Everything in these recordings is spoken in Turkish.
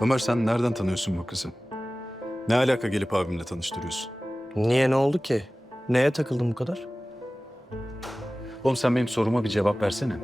Ömer sen nereden tanıyorsun bu kızı? Ne alaka gelip abimle tanıştırıyorsun? Niye ne oldu ki? Neye takıldın bu kadar? Oğlum sen benim soruma bir cevap versene.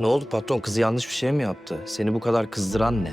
Ne oldu patron? Kızı yanlış bir şey mi yaptı? Seni bu kadar kızdıran ne?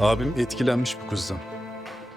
Abim etkilenmiş bu kızdan.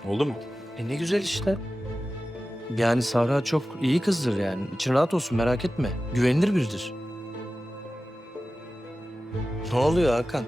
Oldu mu? E ne güzel işte. Yani Sahra çok iyi kızdır yani. İçin rahat olsun merak etme. Güvenilir biridir. Ne oluyor Hakan?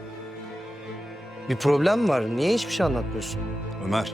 Bir problem var? Niye hiçbir şey anlatmıyorsun? Ömer,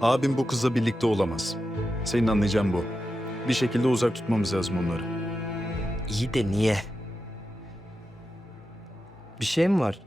abim bu kızla birlikte olamaz. Senin anlayacağın bu. Bir şekilde uzak tutmamız lazım onları. İyi de niye? Bir şey mi var?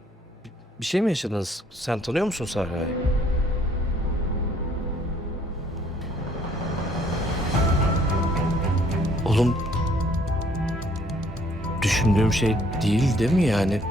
Bir- Bir şey mi yaşadınız? Sen tanıyor musun Sahra'yı? Oğlum... Düşündüğüm şey değil değil mi yani?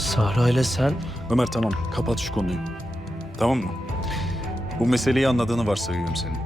Sahra ile sen... Ömer tamam, kapat şu konuyu. Tamam mı? Bu meseleyi anladığını varsayıyorum senin.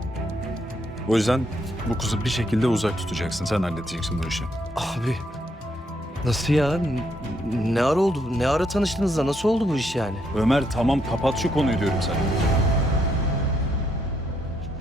O yüzden bu kızı bir şekilde uzak tutacaksın. Sen halledeceksin bu işi. Abi... Nasıl ya? Ne ara oldu? Ne ara tanıştınız da nasıl oldu bu iş yani? Ömer tamam kapat şu konuyu diyorum sana.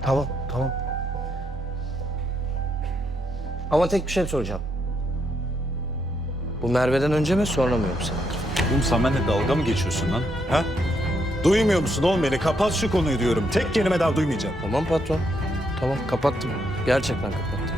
Tamam, tamam. Ama tek bir şey soracağım. Bu Merve'den önce mi sonra mı yoksa? Oğlum sen benimle dalga mı geçiyorsun lan? Ha? Duymuyor musun oğlum beni? Kapat şu konuyu diyorum. Tek kelime daha duymayacağım. Tamam patron. Tamam kapattım. Gerçekten kapattım.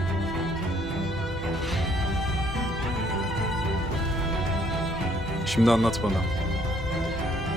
Şimdi anlat bana.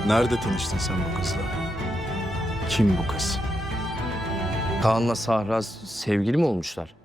Nerede tanıştın sen bu kızla? Kim bu kız? Kaan'la Sahra sevgili mi olmuşlar?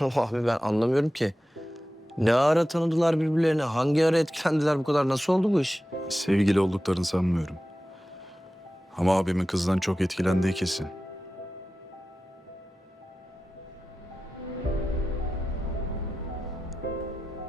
Abi ben anlamıyorum ki. Ne ara tanıdılar birbirlerini? Hangi ara etkilendiler bu kadar? Nasıl oldu bu iş? Sevgili olduklarını sanmıyorum. Ama abimin kızdan çok etkilendiği kesin.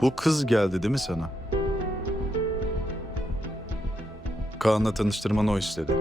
Bu kız geldi değil mi sana? Kaan'la tanıştırmanı o istedi.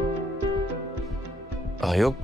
Aa yok.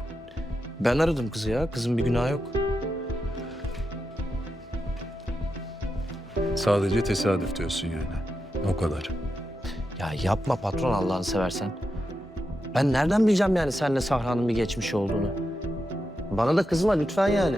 Ben aradım kızı ya. Kızın bir günahı yok. Sadece tesadüf diyorsun yani. O kadar. Ya yapma patron Allah'ını seversen. Ben nereden bileceğim yani seninle Sahra'nın bir geçmişi olduğunu? Bana da kızma lütfen yani.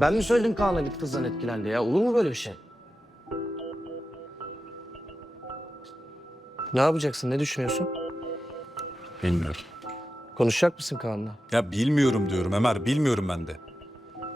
Ben mi söyledim Kaan'a git kızdan etkilendi ya? Olur mu böyle bir şey? Ne yapacaksın? Ne düşünüyorsun? Bilmiyorum. Konuşacak mısın Kaan'la? Ya bilmiyorum diyorum Ömer, bilmiyorum ben de.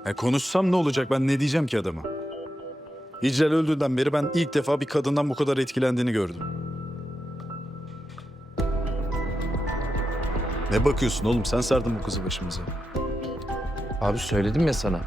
Ya konuşsam ne olacak, ben ne diyeceğim ki adama? İclal öldüğünden beri ben ilk defa bir kadından bu kadar etkilendiğini gördüm. Ne bakıyorsun oğlum, sen sardın bu kızı başımıza. Abi söyledim ya sana.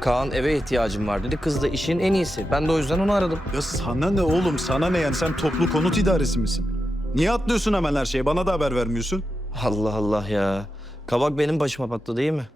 Kaan eve ihtiyacım var dedi. Kız da işin en iyisi. Ben de o yüzden onu aradım. Ya sana ne oğlum, sana ne yani? Sen toplu konut idaresi misin? Niye atlıyorsun hemen her şeye? Bana da haber vermiyorsun. Allah Allah ya. Kabak benim başıma patladı değil mi?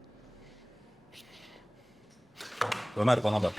Ömer bana bak.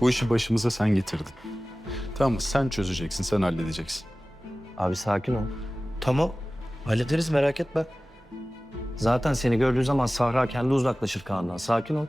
Bu işi başımıza sen getirdin. Tamam mı? Sen çözeceksin, sen halledeceksin. Abi sakin ol. Tamam. Hallederiz merak etme. Zaten seni gördüğü zaman Sahra kendi uzaklaşır Kaan'dan. Sakin ol.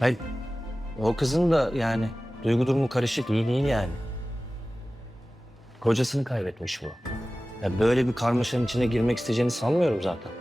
Hayır. O kızın da yani duygu durumu karışık iyi değil yani. Kocasını kaybetmiş bu. Ya böyle bir karmaşanın içine girmek isteyeceğini sanmıyorum zaten.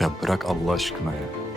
Ya bırak Allah aşkına ya.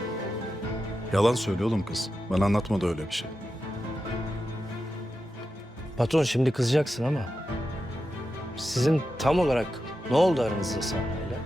Yalan söylüyor oğlum kız. Bana anlatmadı öyle bir şey. Patron şimdi kızacaksın ama sizin tam olarak ne oldu aranızda Sahra'yla?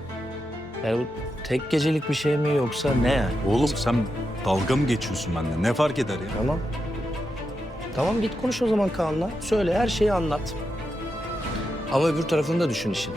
Yani bu tek gecelik bir şey mi yoksa ne yani? Oğlum sen dalga mı geçiyorsun benimle? Ne fark eder ya? Tamam. Tamam git konuş o zaman Kaan'la. Söyle her şeyi anlat. Ama öbür tarafını da düşün işin.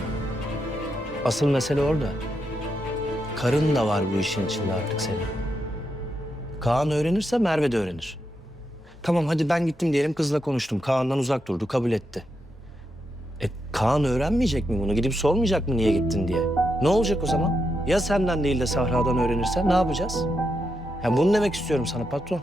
Asıl mesele orada. Karın da var bu işin içinde artık senin. Kaan öğrenirse Merve de öğrenir. Tamam hadi ben gittim diyelim kızla konuştum. Kaan'dan uzak durdu kabul etti. E Kaan öğrenmeyecek mi bunu? Gidip sormayacak mı niye gittin diye? Ne olacak o zaman? Ya senden değil de Sahra'dan öğrenirse ne yapacağız? Ya bunu demek istiyorum sana patron.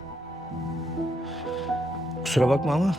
Kusura bakma ama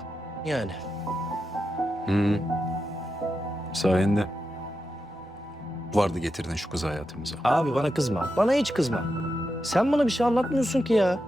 yani. Sayende. Vardı getirdin şu kızı hayatımıza. Abi bana kızma. Bana hiç kızma. Sen bana bir şey anlatmıyorsun ki ya.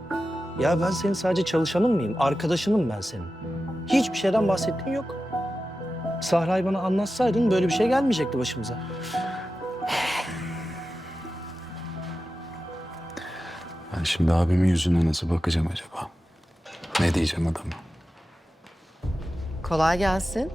Ya ben senin sadece çalışanın mıyım? Arkadaşınım ben senin. Hiçbir şeyden bahsettiğin yok. Sahra'yı bana anlatsaydın böyle bir şey gelmeyecekti başımıza. Ben şimdi abimin yüzüne nasıl bakacağım acaba? Ne diyeceğim adama? Kolay gelsin.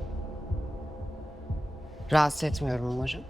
Rahatsız etmiyorum umarım.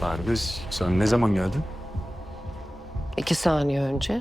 Perviz sen ne zaman geldin? İki saniye önce.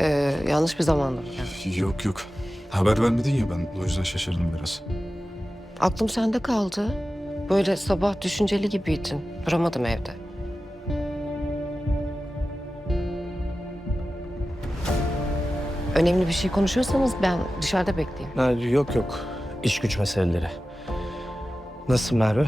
Ee, yanlış bir zamanda mı? Yok yok. Haber vermedin ya ben o yüzden şaşırdım biraz. Aklım sende kaldı. Böyle sabah düşünceli gibiydin. Duramadım evde. Önemli bir şey konuşuyorsanız ben dışarıda bekleyeyim. Ha, yok yok. İş güç meseleleri. Nasılsın Merve?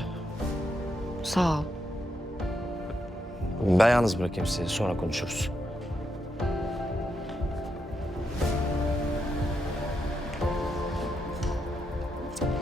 Sağ ol. Ben yalnız bırakayım sizi sonra konuşuruz.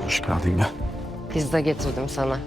Hoş geldin ya. Pizza getirdim sana.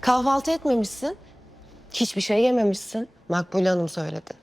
Kahvaltı etmemişsin. Hiçbir şey yememişsin. Makbule Hanım söyledi.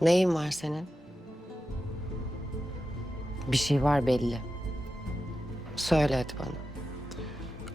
Neyin var senin? Bir şey var belli. Söyle hadi bana.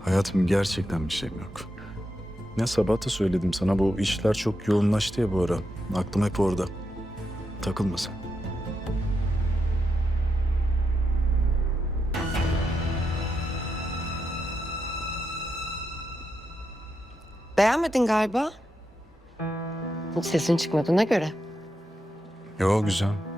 Hayatım gerçekten bir şeyim yok. Ne sabah da söyledim sana bu işler çok yoğunlaştı ya bu ara. Aklım hep orada. Takılma sen. Beğenmedin galiba. Sesin çıkmadığına göre. Yo güzel.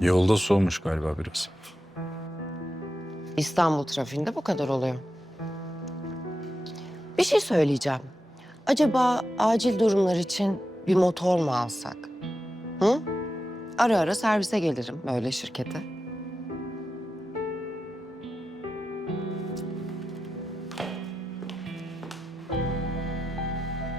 Yolda soğumuş galiba biraz. İstanbul trafiğinde bu kadar oluyor. Bir şey söyleyeceğim. Acaba acil durumlar için bir motor mu alsak? Hı? Ara ara servise gelirim böyle şirkete.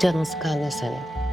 Canın sıkan ne senin?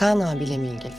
Kaan abiyle mi ilgili?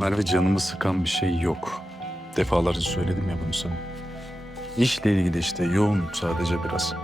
Merve canımı sıkan bir şey yok. Defalarca söyledim ya bunu sana. İşle ilgili işte yoğun sadece biraz.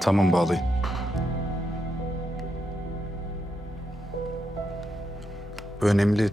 Tamam bağlayın. Önemli.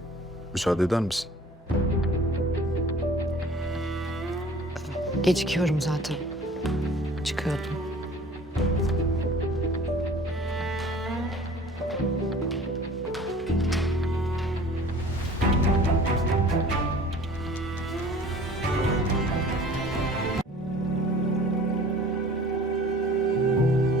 Müsaade eder misin? Gecikiyorum zaten. Çıkıyordum.